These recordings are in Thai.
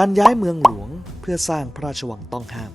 การย้ายเมืองหลวงเพื่อสร้างพระราชวังต้องห้าม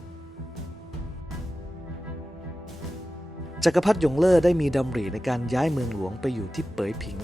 จักรพรรดิหยงเล่อได้มีดำริในการย้ายเมืองหลวงไปอยู่ที่เป๋ยผิง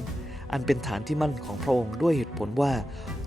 อันเป็นฐานที่มั่นของพระองค์ด้วยเหตุผลว่า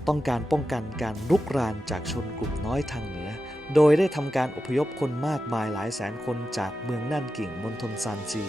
ต้องการป้องกันการรุกรานจากชนกลุ่มน้อยทางเหนือ โดยได้ทำการอพยพคนมากมายหลายแสนคนจากเมืองน่านกิ่งมณฑลซานซี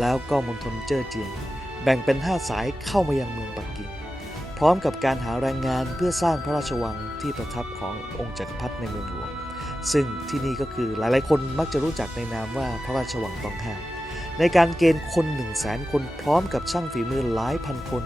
แล้วก็มณฑลเจ้อเจียง แบ่งเป็นห้าสายเข้ามายังเมืองปักกิ่ง ร้อมกับการหาแรงงานเพื่อสร้างพระราชวังที่ประทับขององค์จักรพรรดิในเมืองหลวง ซึ่งที่นี่ก็คือหลายๆ คนมักจะรู้จักในนามว่าพระราชวังต้องห้าม ในการเกณฑ์คน1 0 0 0 0แสนคนพร้อมกับช่างฝีมือหลายพันคน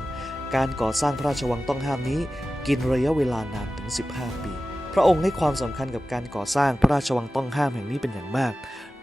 การก่อสร้างพระราชวังต้องห้ามนี้กินระยะเวลานานถึง 15 ปี พระองค์ให้ความสำคัญกับการก่อสร้างพระราชวังต้องห้ามแห่งนี้เป็นอย่างมาก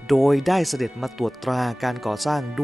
โดยได้เสด็จมาตรวจตราการก่อสร้าง